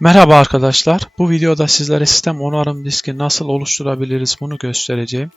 Merhaba arkadaşlar. Bu videoda sizlere sistem onarım diski nasıl oluşturabiliriz bunu göstereceğim.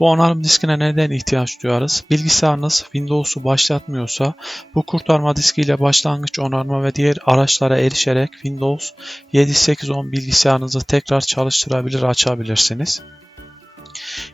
Bu onarım diskine neden ihtiyaç duyarız? Bilgisayarınız Windows'u başlatmıyorsa bu kurtarma diskiyle başlangıç onarma ve diğer araçlara erişerek Windows 7.8.10 bilgisayarınızı tekrar çalıştırabilir açabilirsiniz.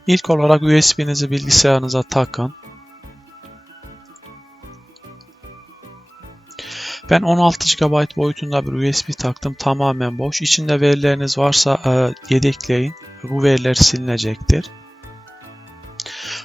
İlk olarak USB'nizi bilgisayarınıza takın. Ben 16 GB boyutunda bir USB taktım. Tamamen boş. İçinde verileriniz varsa e, yedekleyin. Bu veriler silinecektir.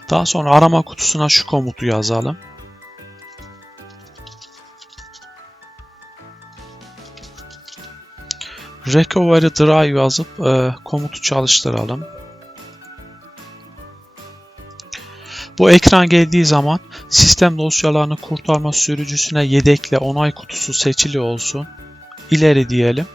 Daha sonra arama kutusuna şu komutu yazalım. Recovery Drive yazıp e, komutu çalıştıralım. Bu ekran geldiği zaman sistem dosyalarını kurtarma sürücüsüne yedekle onay kutusu seçili olsun. İleri diyelim.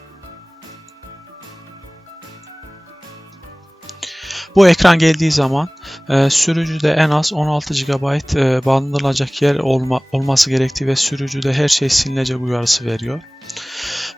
Bu ekran geldiği zaman e, sürücüde en az 16 GB e, bandırılacak yer olma, olması gerektiği ve sürücüde her şey silinecek uyarısı veriyor.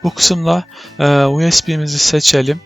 Bu kısımda e, USB'mizi seçelim.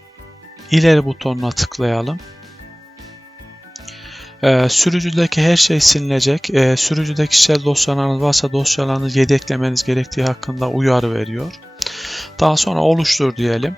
İleri butonuna tıklayalım. Ee, sürücüdeki her şey silinecek. Ee, sürücüdeki kişisel dosyalarınız varsa dosyalarınızı yedeklemeniz gerektiği hakkında uyarı veriyor. Daha sonra oluştur diyelim.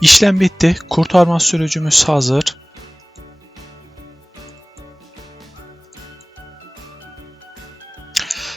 İşlem bitti. Kurtarma sürücümüz hazır.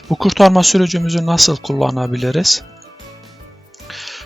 Bu kurtarma sürücümüzü nasıl kullanabiliriz?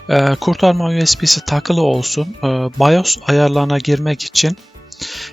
Ee, kurtarma USB'si takılı olsun. Ee, BIOS ayarlarına girmek için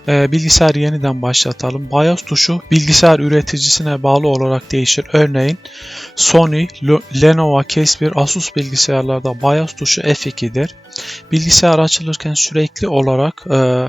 e, bilgisayarı yeniden başlatalım. BIOS tuşu bilgisayar üreticisine bağlı olarak değişir. Örneğin Sony, Lenovo Case 1, Asus bilgisayarlarda BIOS tuşu F2'dir. Bilgisayar açılırken sürekli olarak e,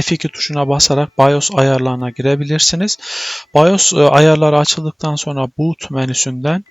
F2 tuşuna basarak BIOS ayarlarına girebilirsiniz. BIOS e, ayarları açıldıktan sonra Boot menüsünden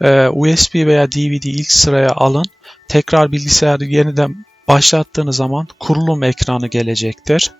e, USB veya DVD ilk sıraya alın. Tekrar bilgisayarı yeniden başlattığınız zaman kurulum ekranı gelecektir.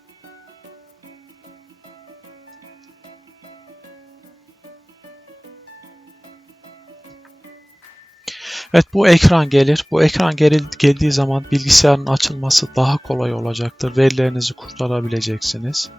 Evet bu ekran gelir. Bu ekran gel geldiği zaman bilgisayarın açılması daha kolay olacaktır. Verilerinizi kurtarabileceksiniz.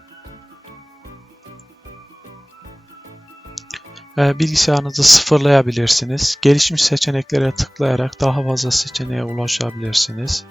Ee, bilgisayarınızı sıfırlayabilirsiniz. Gelişmiş seçeneklere tıklayarak daha fazla seçeneğe ulaşabilirsiniz.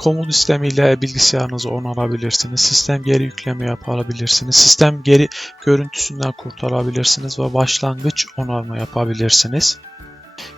Komut sistemiyle bilgisayarınızı onarabilirsiniz. Sistem geri yükleme yapabilirsiniz. Sistem geri görüntüsünden kurtarabilirsiniz ve başlangıç onarma yapabilirsiniz.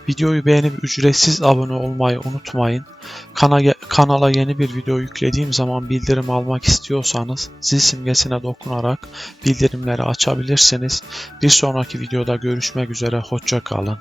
Videoyu beğenip ücretsiz abone olmayı unutmayın. kanala yeni bir video yüklediğim zaman bildirim almak istiyorsanız zil simgesine dokunarak bildirimleri açabilirsiniz. Bir sonraki videoda görüşmek üzere. Hoşça kalın.